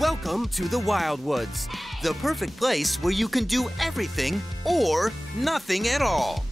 Welcome to the Wildwoods, the perfect place where you can do everything or nothing at all.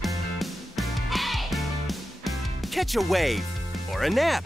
Catch a wave, or a nap,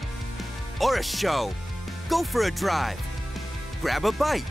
or a show. Go for a drive. Grab a bite.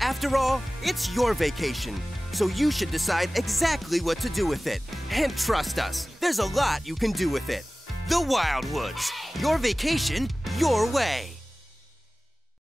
After all, it's your vacation, so you should decide exactly what to do with it. And trust us, there's a lot you can do with it. The Wildwoods, your vacation, your way.